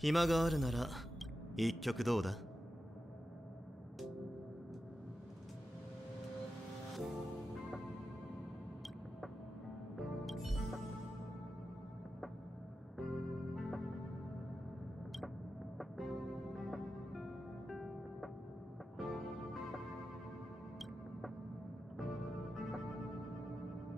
暇があるなら一曲どうだ？